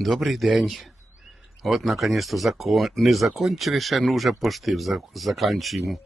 Добрий день. От наконец-то закон... не закончили ще, ну вже пошти заканчуємо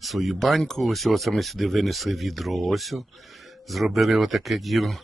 свою баньку. Ось оце ми сюди винесли відро. Ось. Зробили отаке діло.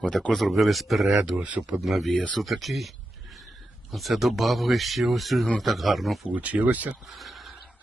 Отако зробили спереду, ось під навісу такий. Оце додали ще ось, воно так гарно вийшло.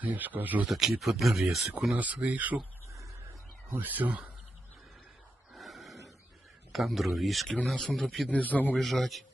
Я ж кажу, такий під навісик у нас вийшов. Ось. о. Там дровішки у нас воно під низом лежать.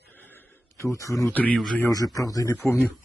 Тут внутрі вже, я вже правда не пам'ятаю,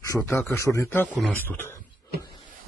що так, а що не так у нас тут.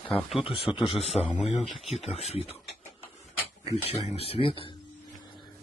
Так, тут ось те же саме. Ось такі так світло. Включаємо світ.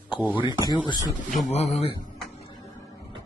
Коврики ось додали.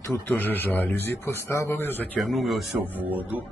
Тут теж жалюзі поставили, затягнули ось воду.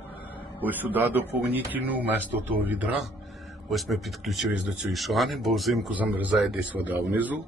Ось сюди доповнительну, вместо того відра. Ось ми підключились до цієї шани, бо взимку замерзає десь вода внизу.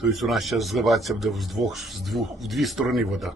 Тобто у нас зараз зливається буде з двох, з двох, в дві сторони вода.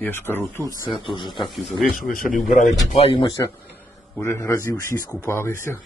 Я ж кажу, тут все теж так і залишили, вбирали, купаємося. Уже разів шість купалися.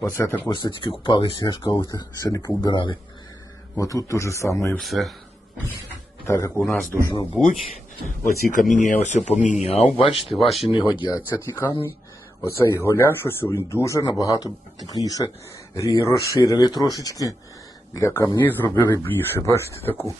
Оце так ось тільки купалися, я ж кажу, все не повбирали. Отут те саме і все. Так як у нас должно бути. Оці каміння я ось поміняв. Бачите, ваші не годяться ті камні. Оцей голяш, ось він дуже набагато тепліше розширили трошечки. Для камней зробили більше. Бачите таку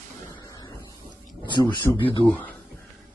цю всю біду.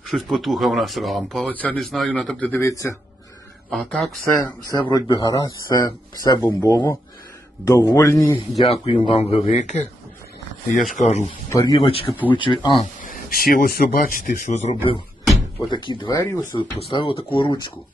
Щось потуха у нас рампа, оця не знаю, треба буде дивитися. А так все, все вроді би гаразд, все, все бомбово. Довольні, дякуємо вам велике. Я ж кажу, парівочки получили. А, ще ось бачите, що зробив. Отакі двері, ось поставив таку ручку.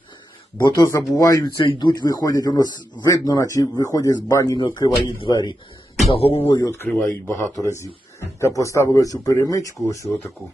Бо то забуваються, йдуть, виходять, воно видно, наче виходять з бані, не відкривають двері. За головою відкривають багато разів. Та поставили цю перемичку, ось отаку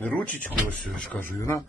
ручечку, ось я ж кажу, вона.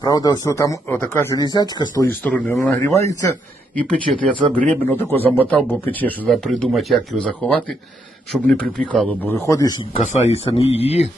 Правда, ось там отака железячка з тої сторони, вона нагрівається і пече. То я це гребень отако замотав, бо пече, що треба придумати, як його заховати, щоб не припікало. Бо виходиш, касається не її,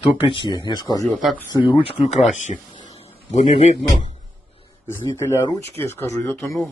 то пече. Я ж кажу, отак з цією ручкою краще. Бо не видно з літеля ручки, я ж кажу, і ну,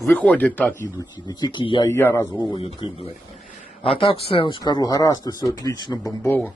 виходять так ідуть. Не тільки я, і я раз головою відкрив двері. А так все, ось кажу, гаразд, все отлично, бомбово.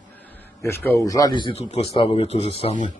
Я ж кажу, жалізі тут поставили те же саме.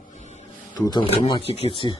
Тут автоматики ці.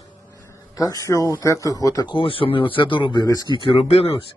Так що отакого ось ми оце доробили. Скільки робили ось.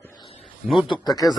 Ну, таке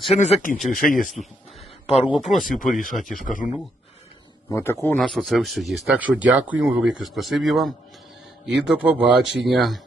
ще не закінчили, ще є тут пару вопросів порішати, я ж кажу, ну. Отако у нас оце все є. Так що дякуємо, велике спасибі вам. І до побачення.